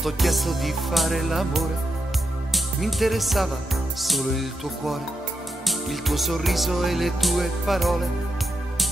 t'ho chiesto di fare l'amore, mi interessava solo il tuo cuore, il tuo sorriso e le tue parole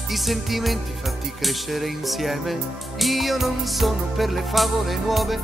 i sentimenti fatti crescere insieme. Io non sono per le favole nuove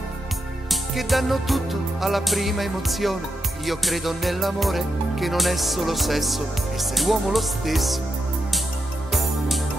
che danno tutto alla prima emozione. Io credo nell'amore che non è solo sesso e sei uomo lo stesso.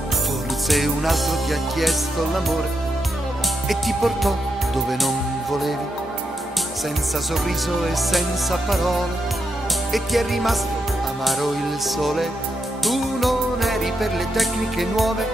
Forse un altro ti ha chiesto l'amore e ti portò dove non volevi, senza sorriso e senza parole, e ti è rimasto amaro il sole. Tu non eri per le tecniche nuove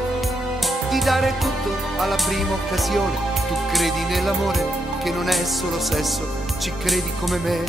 di dare tutto alla prima occasione. Tu credi nell'amore che non è solo sesso, ci credi come me.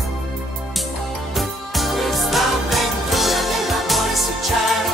Questa avventura dell'amore sincero,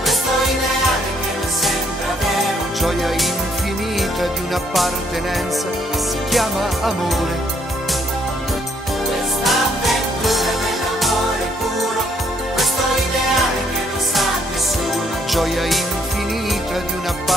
questo ideale che non sembra vero. Gioia infinita di un'appartenenza si chiama amore.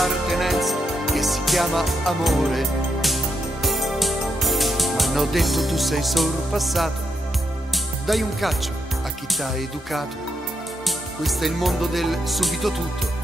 Di un'appartenenza che si chiama amore. M'hanno detto tu sei sorpassato, dai un calcio a chi t'ha educato. Questo è il mondo del subito tutto.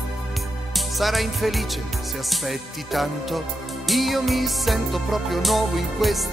Sarai infelice se aspetti tanto. Io mi sento proprio nuovo in questo,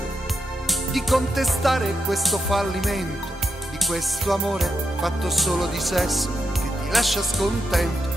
di contestare questo fallimento, di questo amore fatto solo di sesso che ti lascia scontento.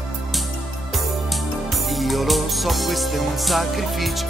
Io lo so, questo è un sacrificio,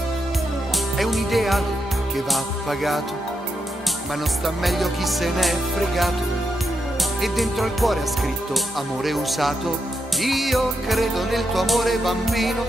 è un ideale che va pagato, ma non sta meglio chi se n'è fregato. E dentro al cuore ha scritto amore usato. Io credo nel tuo amore bambino,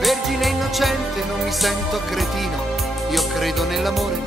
vergine innocente, non mi sento cretino. Io credo nell'amore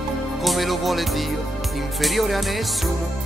come lo vuole Dio, inferiore a nessuno.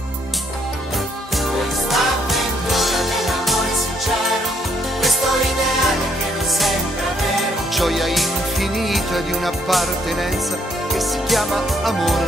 Infinita di un'appartenenza che si chiama amore.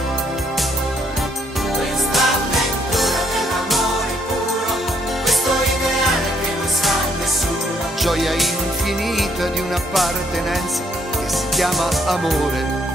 Questa avventura dell'amore puro, questo ideale che non sa nessuno. gioia infinita di un'appartenenza che si chiama amore.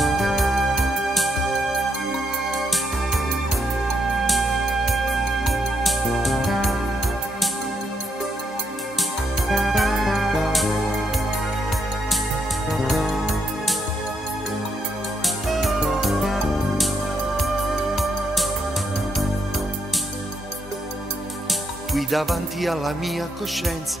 Qui davanti alla mia coscienza,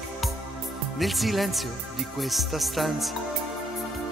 nel silenzio di questa stanza,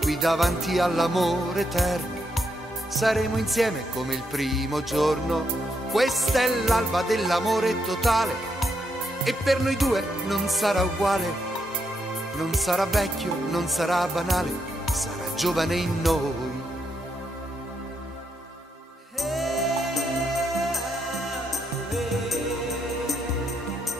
qui davanti all'amore eterno, saremo insieme come il primo giorno. Questa è l'alba dell'amore totale e per noi due non sarà uguale, non sarà vecchio, non sarà banale, sarà giovane in noi.